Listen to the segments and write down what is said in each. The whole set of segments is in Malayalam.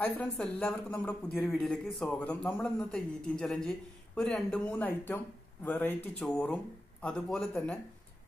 ഹായ് ഫ്രണ്ട്സ് എല്ലാവർക്കും നമ്മുടെ പുതിയൊരു വീഡിയോയിലേക്ക് സ്വാഗതം. നമ്മൾ ഇന്നത്തെ ഈറ്റിംഗ് ചലഞ്ച് ഒരു രണ്ട് മൂന്ന് ഐറ്റം വെറൈറ്റി ചോറും അതുപോലെ തന്നെ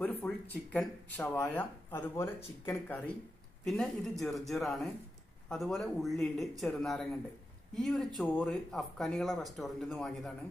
ഒരു ഫുൾ ചിക്കൻ ഷവായ അതുപോലെ ചിക്കൻ കറി പിന്നെ ഇത് ജെർജറാണ് അതുപോലെ ഉള്ളിയുണ്ട് ചെറുനാരങ്ങുണ്ട് ഈ ഒരു ചോറ് അഫ്ഗാനികളെ റെസ്റ്റോറന്റിൽ നിന്ന് വാങ്ങിയതാണ്.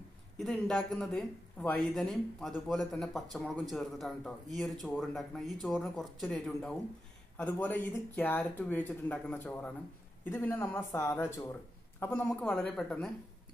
ഇത് ഉണ്ടാക്കുന്നത് വൈതനയും അതുപോലെ തന്നെ പച്ചമുളകും ചേർത്തിട്ടാണ് കേട്ടോ ഈ ഒരു ചോറ് ഉണ്ടാക്കുന്നത് ഈ ചോറിന് കുറച്ചൊരു എരിവുണ്ടാവും. അതുപോലെ ഇത് ക്യാരറ്റ് ഉപയോഗിച്ചിട്ട് ഉണ്ടാക്കുന്ന ചോറാണ്. ഇത് പിന്നെ നമ്മളെ സാധാ ചോറ്. അപ്പൊ നമുക്ക് വളരെ പെട്ടെന്ന്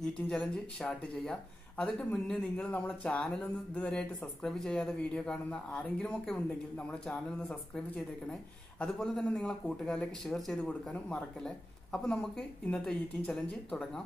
ഈറ്റിംഗ് ചലഞ്ച് സ്റ്റാർട്ട് ചെയ്യാം. അതിന്റെ മുന്നേ നിങ്ങൾ നമ്മുടെ ചാനൽ ഒന്ന് ഇതുവരെയായിട്ട് സബ്സ്ക്രൈബ് ചെയ്യാതെ വീഡിയോ കാണുന്ന ആരെങ്കിലും ഒക്കെ ഉണ്ടെങ്കിൽ നമ്മുടെ ചാനൽ ഒന്ന് സബ്സ്ക്രൈബ് ചെയ്തേക്കണേ. അതുപോലെ തന്നെ നിങ്ങളെ കൂട്ടുകാരിലേക്ക് ഷെയർ ചെയ്ത് കൊടുക്കാനും മറക്കല്ലേ. അപ്പൊ നമുക്ക് ഇന്നത്തെ ഈറ്റിംഗ് ചലഞ്ച് തുടങ്ങാം.